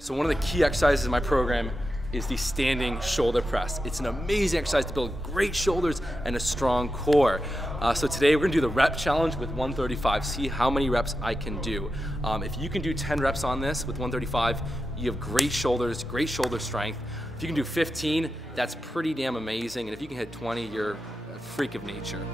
So one of the key exercises in my program is the standing shoulder press. It's an amazing exercise to build great shoulders and a strong core. Uh, so today we're gonna do the rep challenge with 135, see how many reps I can do. Um, if you can do 10 reps on this with 135, you have great shoulders, great shoulder strength. If you can do 15, that's pretty damn amazing. And if you can hit 20, you're a freak of nature.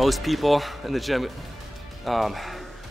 Most people in the gym um,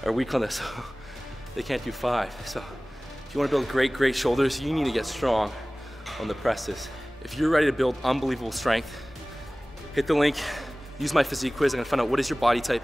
are weak on this. they can't do five. So if you wanna build great, great shoulders, you need to get strong on the presses. If you're ready to build unbelievable strength, hit the link, use my physique quiz. I'm gonna find out what is your body type,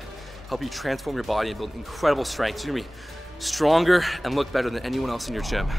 help you transform your body and build incredible strength. So you're gonna be stronger and look better than anyone else in your gym.